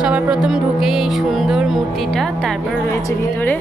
সবার প্রথম ঢুকেই এই সুন্দর মূর্তিটা, তারপর রয়েছে ভিতরে।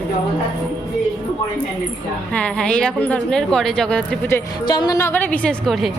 হ্যাঁ হ্যাঁ এইরকম ধরনের করে জগদ্ধাত্রী পুজোয়। চন্দননগরে বিশেষ করে।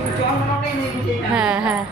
হ্যাঁ হ্যাঁ।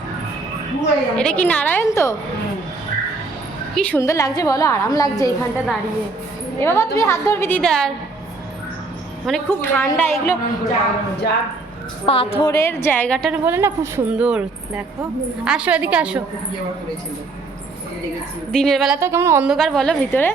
এটা কি নারায়ণ তো? কি সুন্দর লাগছে, বলো, আরাম লাগছে এইখানটা দাঁড়িয়ে। এ বাবা, তুমি হাত ধরবি দিদার। মানে খুব ঠান্ডা, এগুলো পাথরের জায়গাটা বলে না, খুব সুন্দর। দেখো। আসো এদিকে আসো। দিনের বেলা তো কেমন অন্ধকার বলো ভিতরে।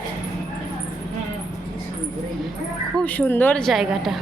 খুব সুন্দর জায়গাটা।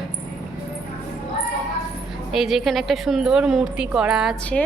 এই যে এখানে একটা সুন্দর মূর্তি করা আছে,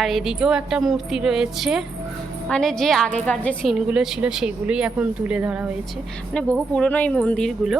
আর এদিকেও একটা মূর্তি রয়েছে। মানে যে আগেকার যে সিনগুলো ছিল, সেগুলোই এখন তুলে ধরা হয়েছে। মানে বহু পুরনো এই মন্দিরগুলো।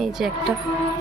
এই যে একটা। হ্যাঁ।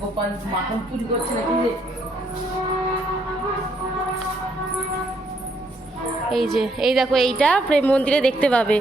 গোপাল মাখন চুরি করছে নাকি এই যে এই দেখো এইটা প্রেম মন্দিরে দেখতে পাবে।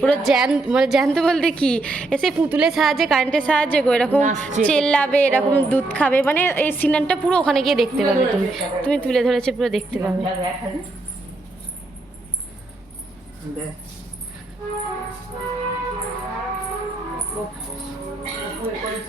পুরো জ্যান মানে জ্যান্ত বলতে কি? এসে পুতুলের সাহায্যে কারেন্টের সাহায্যে গো এরকম। চেল্লাবে এরকম দুধ খাবে। মানে এই সিনারটা পুরো ওখানে গিয়ে দেখতে পাবে তুমি। তুমি তুলে ধরেছে পুরো দেখতে পাবে।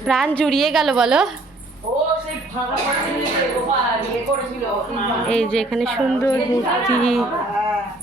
প্রাণ জুড়িয়ে গেল বলো। এই যে এখানে সুন্দর মূর্তি।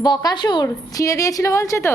বকাসুর ছিঁড়ে দিয়েছিল বলছে তো?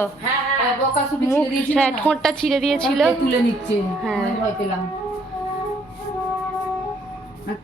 হ্যাঁ ঠোঁটটা ছিঁড়ে দিয়েছিল। তুলে নিচ্ছে। হ্যাঁ। ভয় পেলাম।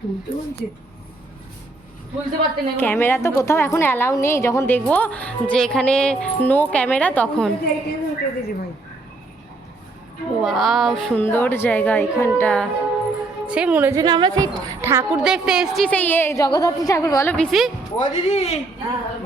তুলতে পারতেন না ক্যামেরা তো কোথাও এখন অ্যালাউ নেই যখন দেখব যে এখানে নো ক্যামেরা তখন। ওয়াও সুন্দর জায়গা এখানটা। সেই মনে হচ্ছে আমরা সেই ঠাকুর দেখতে এসেছি সেই এ জগদ্ধাত্রী ঠাকুর। বলো পিসি। ও দিদি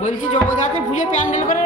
বলছি জগদ্ধাত্রী পুজো প্যান্ডেল করে